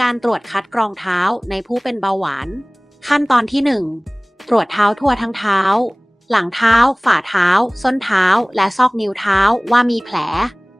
การตรวจคัดกรองเท้าในผู้เป็นเบาหวาน ขั้นตอนที่ 1 ตรวจเท้าทั่วทั้งเท้า หลังเท้า ฝ่าเท้า ส้นเท้า และซอกนิ้วเท้าว่ามีแผล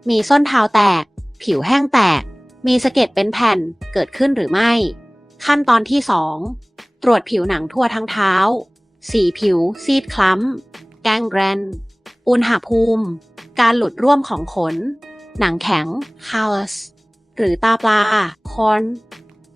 มีส้นเท้าแตก ผิวแห้งแตก มีสะเก็ดเป็นแผ่นเกิดขึ้นหรือไม่ ขั้นตอนที่ 2 ตรวจผิวหนังทั่วทั้งเท้า สีผิว ซีดคล้ำ แกงแกรน อุณหภูมิ การหลุดร่วมของขน หนังแข็ง callus หรือตาปลา corn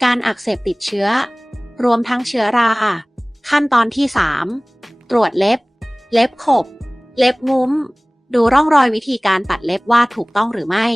การอักเสบติดเชื้อ รวมทั้งเชื้อรา ขั้นตอนที่ 3 ตรวจเล็บ เล็บขบ เล็บงุ้ม ดูร่องรอยวิธีการตัดเล็บว่าถูกต้องหรือไม่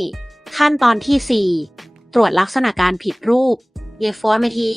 ขั้นตอนที่ 4 ตรวจลักษณะการผิดรูป deformity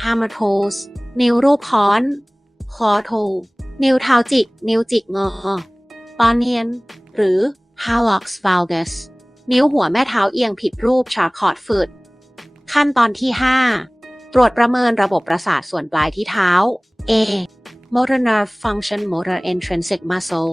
hamartos นิ้วรูปค้อน คอโท นิ้วเท้าจิก นิ้วจิกงอปอนเนียน หรือ hallux valgus นิ้วหัวแม่เท้าเอียงผิดรูปชาร์คอร์ดฝืด ขั้นตอนที่ 5 ตรวจประเมินระบบประสาทส่วนปลายที่เท้า A motor nerve function motor intrinsic muscle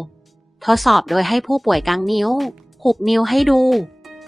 ทดสอบโดยให้ผู้ป่วยกางนิ้ว หุบนิ้วให้ดู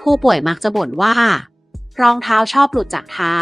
ผู้ป่วยมักจะบ่นว่า รองเท้าชอบหลุดจากเท้า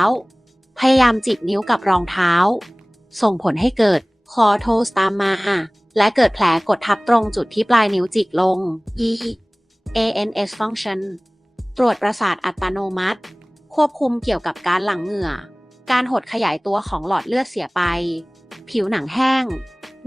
พยายามจิกนิ้วกับรองเท้า ส่งผลให้เกิดคอโทสตามมา และเกิดแผลกดทับตรงจุดที่ปลายนิ้วจิกลง E ANS function ตรวจประสาทอัตโนมัติ ควบคุมเกี่ยวกับการหลั่งเหงื่อ การหดขยายตัวของหลอดเลือดเสียไป ผิวหนังแห้ง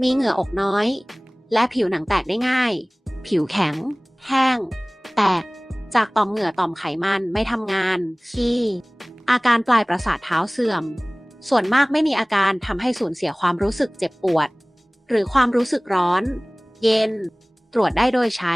มีเหงื่อออกน้อย และผิวหนังแตกได้ง่าย ผิวแข็ง แห้ง แตก จากต่อมเหงื่อต่อมไขมันไม่ทำงานขี้อาการปลายประสาทเท้าเสื่อม ส่วนมากไม่มีอาการทำให้สูญเสียความรู้สึกเจ็บปวด หรือความรู้สึกร้อน เย็น ตรวจได้โดยใช้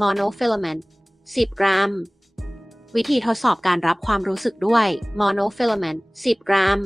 monofilament 10 กรัม วิธีทดสอบการรับความรู้สึกด้วย monofilament 10 กรัม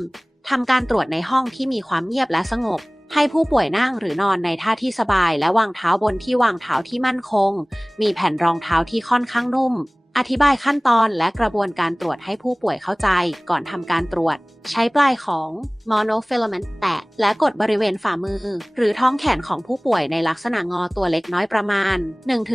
ทำการตรวจในห้องที่มีความเงียบและสงบ ให้ผู้ป่วยนั่งหรือนอนในท่าที่สบาย และวางเท้าบนที่วางเท้าที่มั่นคง มีแผ่นรองเท้าที่ค่อนข้างนุ่ม อธิบายขั้นตอนและกระบวนการตรวจให้ผู้ป่วยเข้าใจก่อนทำการตรวจ ใช้ปลายของ monofilament แตะและกดบริเวณฝ่ามือ หรือท้องแขนของผู้ป่วยในลักษณะงอตัวเล็กน้อยประมาณ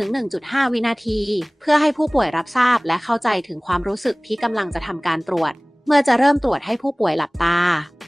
1-1.5 วินาที เพื่อให้ผู้ป่วยรับทราบและเข้าใจถึงความรู้สึกที่กำลังจะทำการตรวจ เมื่อจะเริ่มตรวจให้ผู้ป่วยหลับตา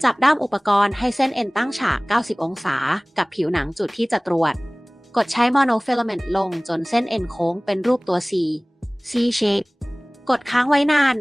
จับด้ามอุปกรณ์ให้เส้นเอ็นตั้งฉาก 90 องศา กับผิวหนังจุดที่จะตรวจ กดใช้ monofilament ลงจนเส้นเอ็นโค้งเป็นรูปตัว C C shape กดค้างไว้นาน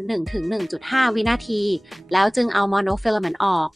1-1.5 วินาที แล้วจึงเอา monofilament ออก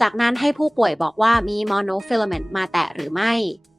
จากนั้นให้ผู้ป่วยบอกว่ามี monofilament มาแตะหรือไม่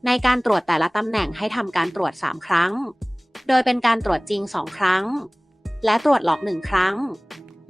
ในการตรวจแต่ละตำแหน่งให้ทำการตรวจ 3 ครั้ง โดยเป็นการตรวจจริง 2 ครั้ง และตรวจหลอก 1 ครั้ง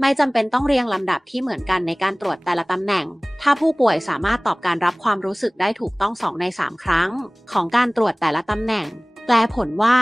ไม่จำเป็นต้องเรียงลำดับที่เหมือนกันในการตรวจแต่ละตำแหน่ง ถ้าผู้ป่วยสามารถตอบการรับความรู้สึกได้ถูกต้อง 2 ใน 3 ครั้ง ของการตรวจแต่ละตำแหน่ง แปลผลว่า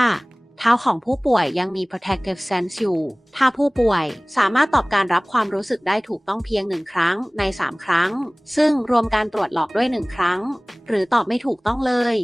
ท้าของผู้ป่วยยังมี protective sense อยู่ ถ้าผู้ป่วยสามารถตอบการรับความรู้สึกได้ถูกต้องเพียงหนึ่งครั้งใน 3 ครั้ง ซึ่งรวมการตรวจหลอกด้วย 1 ครั้ง หรือตอบไม่ถูกต้องเลย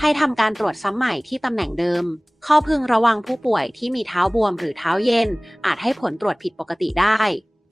ให้ทำการตรวจซ้ำใหม่ที่ตำแหน่งเดิม ข้อพึงระวังผู้ป่วยที่มีเท้าบวมหรือเท้าเย็น อาจให้ผลตรวจผิดปกติได้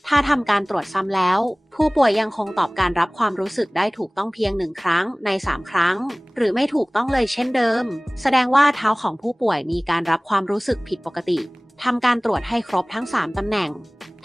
ถ้าทำการตรวจซ้ำแล้ว ผู้ป่วยยังคงตอบการรับความรู้สึกได้ถูกต้องเพียงหนึ่งครั้งใน 3 ครั้ง หรือไม่ถูกต้องเลยเช่นเดิม แสดงว่าเท้าของผู้ป่วยมีการรับความรู้สึกผิดปกติทำการตรวจให้ครบทั้ง 3ตำแหน่ง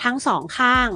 ทั้ง2ข้าง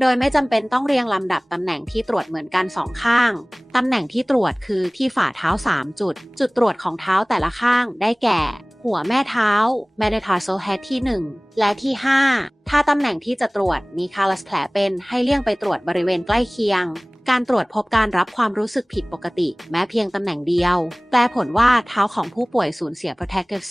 โดยไม่จำเป็นต้องเรียงลำดับตำแหน่งที่ตรวจเหมือนกัน2ข้าง ตำแหน่งที่ตรวจคือที่ฝ่าเท้า 3 จุด จุดตรวจของเท้าแต่ละข้างได้แก่ หัวแม่เท้า metatarsal head ที่ 1 และที่ 5 ถ้าตำแหน่งที่จะตรวจมี callus แผลเป็นให้เลี่ยงไปตรวจบริเวณใกล้เคียง การตรวจพบการรับความรู้สึกผิดปกติ แม้เพียงตำแหน่งเดียว แปลผลว่าเท้าของผู้ป่วยสูญเสีย protective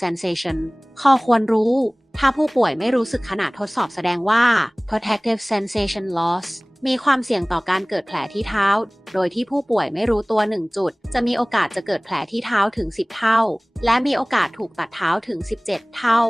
sensation ข้อควรรู้ ถ้าผู้ป่วยไม่รู้สึกขณะทดสอบแสดงว่า protective sensation loss มีความเสี่ยงต่อการเกิดแผลที่เท้า โดยที่ผู้ป่วยไม่รู้ตัว 1 จุด จะมีโอกาสจะเกิดแผลที่เท้าถึง 10 เท่า และมีโอกาสถูกตัดเท้าถึง 17 เท่า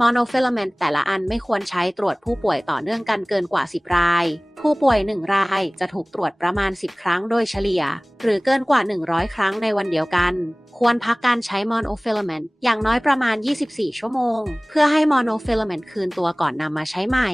monofilament แต่ละอันไม่ควรใช้ตรวจผู้ป่วยต่อเนื่องกันเกินกว่า 10 ราย ผู้ป่วย 1 รายจะถูกตรวจประมาณ 10 ครั้งโดยเฉลี่ย หรือเกินกว่า 100 ครั้งในวันเดียวกันควรพักการใช้ monofilament อย่างน้อยประมาณ 24 ชั่วโมง เพื่อให้ monofilament คืนตัวก่อนนำมาใช้ใหม่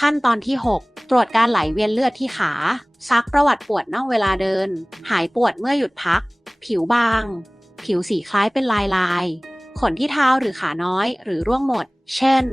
ขั้นตอนที่ 6 ตรวจการไหลเวียนเลือดที่ขา ซักประวัติปวดน่องเวลาเดิน หายปวดเมื่อหยุดพัก ผิวบาง ผิวสีคล้ายเป็นลายลาย ขนที่เท้าหรือขาน้อย หรือร่วงหมด เช่น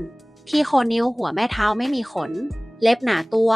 ที่โคนนิ้วหัวแม่เท้าไม่มีขน เล็บหนาตัว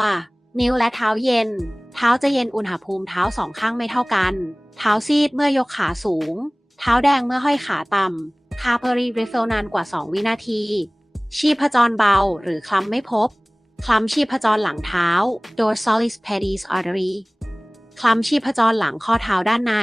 นิ้วและเท้าเย็น เท้าจะเย็นอุณหภูมิเท้าสองข้างไม่เท่ากัน เท้าซีดเมื่อยกขาสูง เท้าแดงเมื่อห้อยขาต่ำคาเพอรีรีเฟลนานกว่า 2 วินาที ชีพจรเบาหรือคล้ำไม่พบ คล้ำชีพจรหลังเท้า dorsalis pedis artery คล้ำชีพจรหลังข้อเท้าด้านใน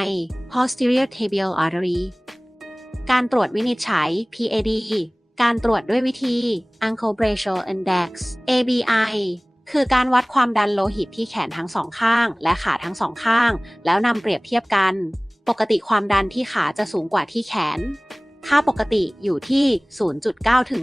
posterior tibial artery การตรวจวินิจฉัย PAD การตรวจด้วยวิธี ankle brachial index ABI คือการวัดความดันโลหิตที่แขนทั้งสองข้าง และขาทั้งสองข้าง แล้วนำเปรียบเทียบกัน ปกติความดันที่ขาจะสูงกว่าที่แขน ค่าปกติอยู่ที่ 0.9 ถึง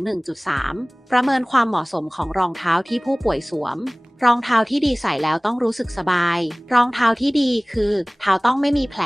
1.3 ประเมินความเหมาะสมของรองเท้าที่ผู้ป่วยสวม รองเท้าที่ดีใส่แล้วต้องรู้สึกสบาย รองเท้าที่ดีคือ เท้าต้องไม่มีแผล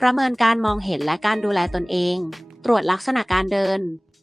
ประเมินการมองเห็นและการดูแลตนเอง ตรวจลักษณะการเดิน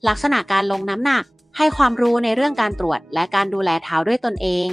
ลักษณะการลงน้ำหนัก ให้ความรู้ในเรื่องการตรวจและการดูแลเท้าด้วยตนเอง